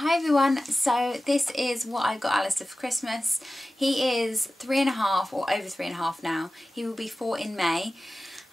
Hi everyone, so this is what I got Alister for Christmas. He is three and a half or over three and a half now. He will be four in May.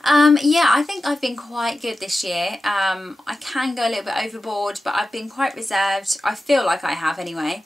Um, yeah, I think I've been quite good this year. Um, I can go a little bit overboard, but I've been quite reserved. I feel like I have anyway.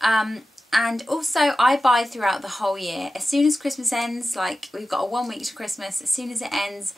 Um, and also I buy throughout the whole year. As soon as Christmas ends, like we've got a one week to Christmas, as soon as it ends,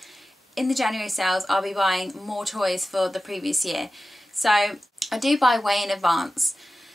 in the January sales I'll be buying more toys for the previous year. So I do buy way in advance.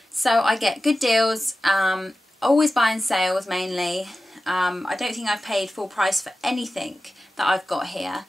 So I get good deals, um, always buying sales mainly. Um, I don't think I've paid full price for anything that I've got here.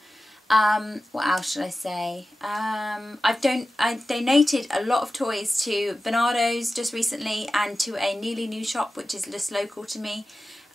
Um, what else should I say? Um, I've don I donated a lot of toys to Barnardo's just recently and to a nearly new shop which is just local to me.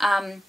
Um,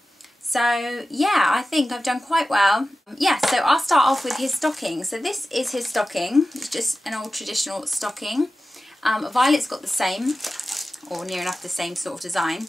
so yeah, I think I've done quite well. Yeah, so I'll start off with his stocking. So this is his stocking. It's just an old traditional stocking. Um, Violet's got the same, or near enough the same sort of design.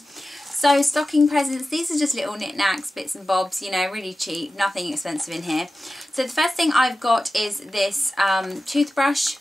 So stocking presents, these are just little knickknacks, bits and bobs, you know, really cheap, nothing expensive in here. So the first thing I've got is this um, toothbrush.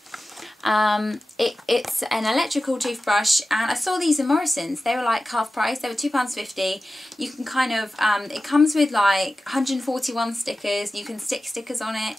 Um, it, it's an electrical toothbrush and I saw these in Morrison's. They were like half price. They were £2.50. You can kind of, um, it comes with like 141 stickers. You can stick stickers on it.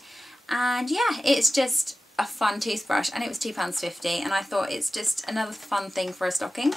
And yeah, it's just a fun toothbrush and it was £2.50 and I thought it's just another fun thing for a stocking.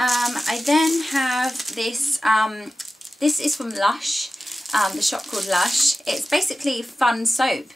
Um, I then have this, um, this is from Lush, um, the shop called Lush. It's basically fun soap.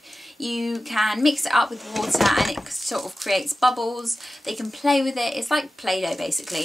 You can mix it up with water and it sort of creates bubbles. They can play with it. It's like Play-Doh basically.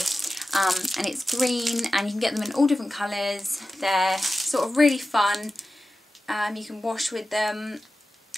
Um, and it's green and you can get them in all different colours. They're sort of really fun. Um, you can wash with them.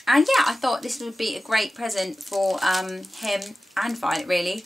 And yeah, I thought this would be a great present for um, him and Violet really.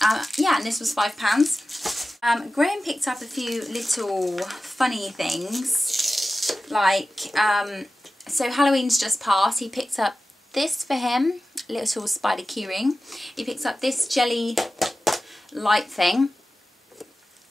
Uh, yeah, and this was £5. Um, Graham picked up a few little funny things like um, so Halloween's just passed. He picked up this for him, little spider keyring. He picks up this jelly light thing.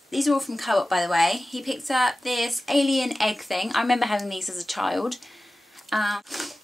These are all from Co-op, by the way. He picked up this alien egg thing. I remember having these as a child. Um,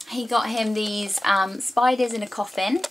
he got him these um, spiders in a coffin.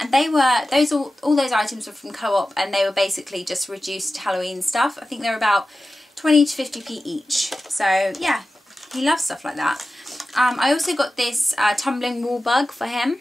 And they were, those all, all those items were from Co-op and they were basically just reduced Halloween stuff. I think they're about 20 to 50p each. So yeah, he loves stuff like that. Um, I also got this uh, tumbling wall bug for him.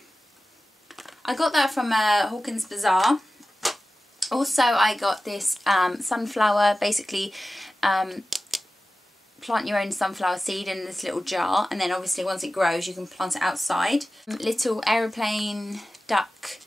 I got that from uh, Hawkins Bazaar. Also, I got this um, sunflower, basically um, plant your own sunflower seed in this little jar and then obviously once it grows you can plant it outside. Little aeroplane duck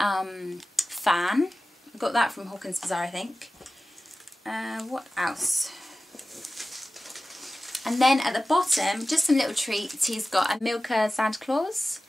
um, fan. I got that from Hawkins Bazaar I think. Uh, what else? And then at the bottom, just some little treats. He's got a Milka Santa Claus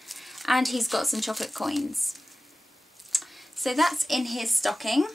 and he's got some chocolate coins. So that's in his stocking.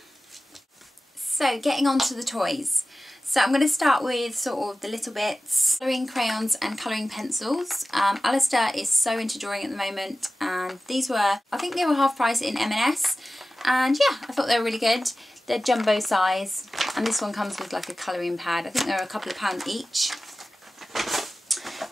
So getting on to the toys. So I'm going to start with sort of the little bits. Colouring crayons and colouring pencils. Um, Alister is so into drawing at the moment and these were, I think they were half price in M&S and yeah, I thought they were really good. They're jumbo size and this one comes with like a colouring pad. I think they're a couple of pounds each.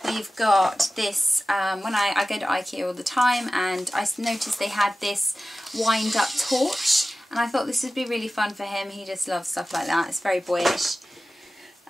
We've got this, um, when I, I go to Ikea all the time and I noticed they had this wind up torch and I thought this would be really fun for him. He just loves stuff like that. It's very boyish.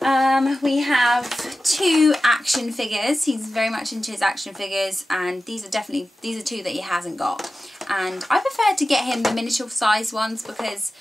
Um, we have two action figures. He's very much into his action figures and these are definitely, these are two that he hasn't got. And I prefer to get him the miniature size ones because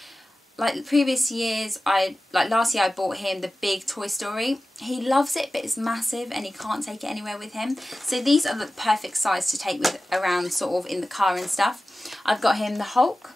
like the previous years, I like last year I bought him the big Toy Story. He loves it, but it's massive and he can't take it anywhere with him. So these are the perfect size to take with around sort of in the car and stuff. I've got him the Hulk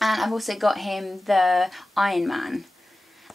and I've also got him the Iron Man.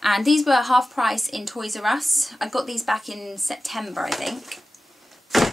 And these were half price in Toys R Us. I got these back in September, I think.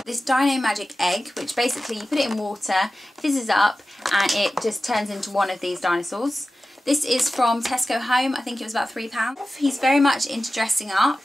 This Dino Magic egg, which basically you put it in water, fizzes up, and it just turns into one of these dinosaurs. This is from Tesco Home. I think it was about £3. He's very much into dressing up.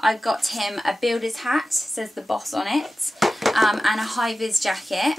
I got him a builder's hat, says the boss on it, um, and a high-vis jacket.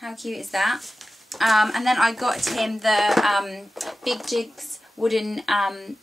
How cute is that? Um, and then I got him the um, Bigjigs wooden um,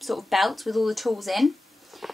sort of belt with all the tools in.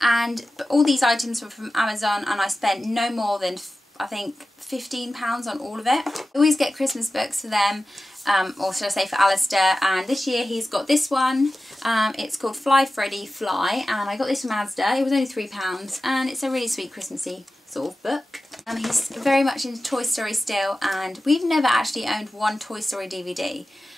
And all these items were from Amazon and I spent no more than I think £15 on all of it. I always get Christmas books for them, um, or should I say for Alister, and this year he's got this one. Um, it's called Fly Freddy Fly, and I got this from Asda. It was only £3, and it's a really sweet Christmassy sort of book. Um, he's very much into Toy Story still, and we've never actually owned one Toy Story DVD.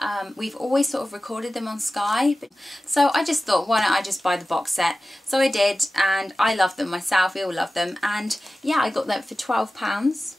Um, we've always sort of recorded them on Sky. So I just thought, why don't I just buy the box set? So I did, and I love them myself. We all love them. And yeah, I got them for £12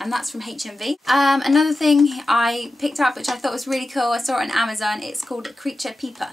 and that's from HMV. Um, another thing I picked up which I thought was really cool, I saw it on Amazon, it's called Creature Peeper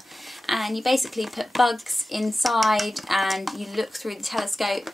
and you basically put bugs inside and you look through the telescope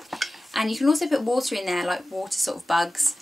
and you can also put water in there like water sort of bugs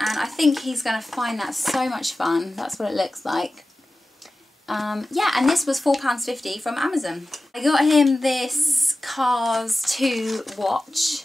and I think he's going to find that so much fun, that's what it looks like. Um, yeah, and this was £4.50 from Amazon. I got him this Cars 2 watch.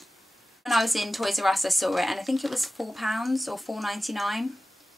When I was in Toys R Us I saw it and I think it was £4 or four ninety nine.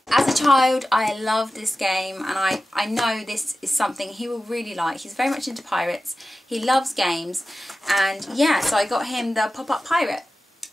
As a child I loved this game and I, I know this is something he will really like. He's very much into pirates. He loves games and yeah, so I got him the pop-up pirate.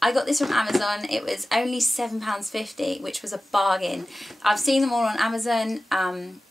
I got this from Amazon. It was only £7.50 which was a bargain. I've seen them all on Amazon. Um,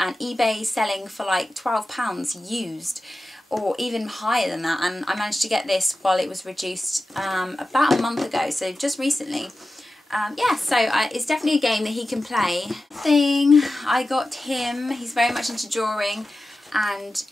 and eBay selling for like £12 used or even higher than that and I managed to get this while it was reduced um, about a month ago so just recently. Um, yeah so uh, it's definitely a game that he can play. Thing I got him he's very much into drawing and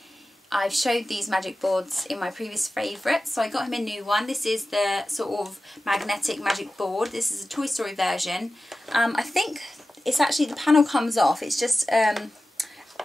I've showed these magic boards in my previous favourites so I got him a new one. This is the sort of magnetic magic board. This is a Toy Story version. Um, I think it's actually the panel comes off it's just um,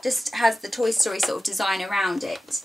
just has the Toy Story sort of design around it.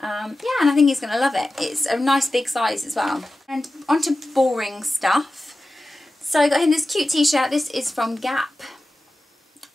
Um, yeah, and I think he's going to love it. It's a nice big size as well. And onto boring stuff. So I got him this cute t-shirt. This is from Gap.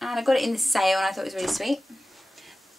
And I got it in the sale and I thought it was really sweet.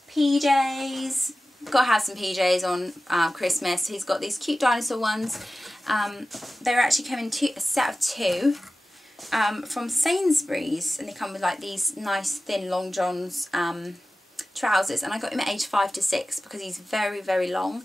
PJs. Got to have some PJs on uh, Christmas. He's got these cute dinosaur ones. Um, they're actually coming to a set of two um, from Sainsbury's. And they come with like these nice thin long johns um, trousers and I got him at age 5 to 6 because he's very very long.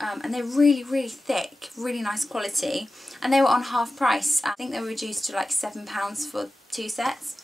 Um, and they're really really thick really nice quality. And they were on half price. I think they were reduced to like £7 for two sets.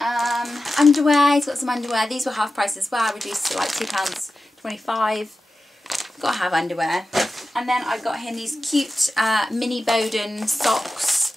Um, underwear, he's got some underwear. These were half price as well reduced to like £2.25 gotta have underwear. And then I got him these cute uh, mini Boden socks.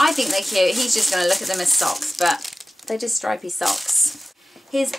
I think they're cute. He's just to look at them as socks but they're just stripy socks his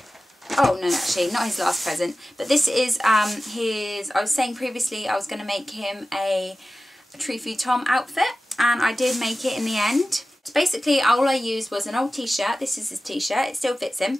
oh no actually not his last present but this is um his I was saying previously I was going to make him a, a Tree Fu Tom outfit and I did make it in the end. So basically all I used was an old t-shirt this is his t-shirt it still fits him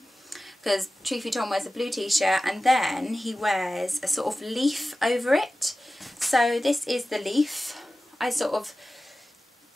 because Tree Fu Tom wears a blue t-shirt and then he wears a sort of leaf over it. So this is the leaf. I sort of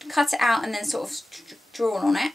cut it out and then sort of drawn on it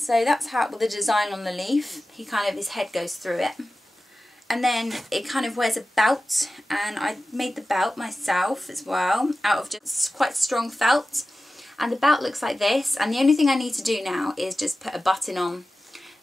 so that's how, with the design on the leaf, he kind of, his head goes through it. And then it kind of wears a belt, and I made the belt myself as well, out of just quite strong felt. And the belt looks like this, and the only thing I need to do now is just put a button on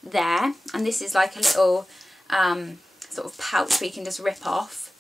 there. And this is like a little um, sort of pouch where you can just rip off.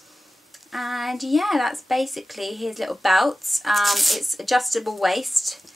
And yeah, that's basically his little belt. Um, it's adjustable waist.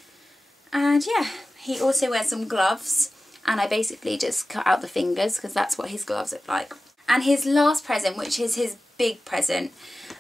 And yeah, he also wears some gloves and I basically just cut out the fingers because that's what his gloves look like. And his last present, which is his big present,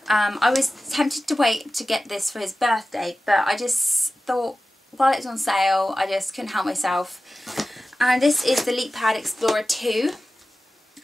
um, I was tempted to wait to get this for his birthday, but I just thought while it's on sale, I just couldn't help myself. And this is the LeapPad Explorer 2.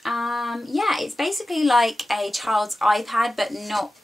Um, yeah, it's basically like a child's iPad, but not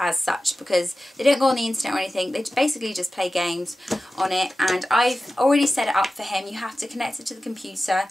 as such because they don't go on the internet or anything. They basically just play games on it and I've already set it up for him. You have to connect it to the computer.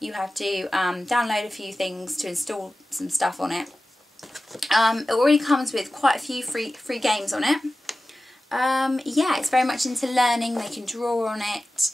You have to um, download a few things to install some stuff on it. Um, it already comes with quite a few free free games on it. Um, yeah it's very much into learning they can draw on it.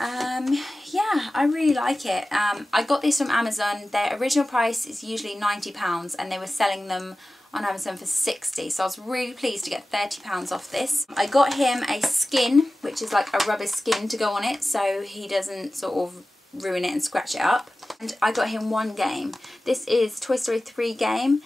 Um, yeah, I really like it. Um, I got this from Amazon. Their original price is usually £90 and they were selling them on Amazon for 60 so I was really pleased to get £30 off this. I got him a skin which is like a rubber skin to go on it so he doesn't sort of ruin it and scratch it up and I got him one game. This is Toy Story 3 game.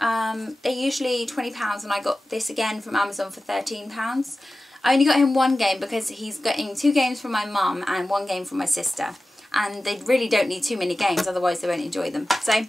Um, they're usually £20 and I got this again from Amazon for £13. I only got him one game because he's getting two games from my mum and one game from my sister. And they really don't need too many games, otherwise they won't enjoy them. So,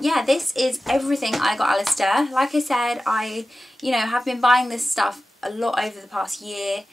yeah, this is everything I got Alister. Like I said, I, you know, have been buying this stuff a lot over the past year.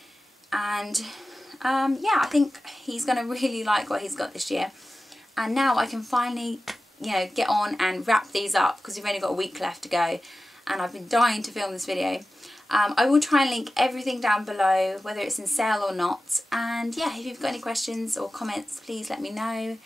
And, um, yeah, I think he's to really like what he's got this year. And now I can finally, you know, get on and wrap these up because we've only got a week left to go. And I've been dying to film this video. Um, I will try and link everything down below, whether it's in sale or not. And yeah, if you've got any questions or comments, please let me know.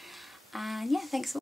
And yeah, thanks for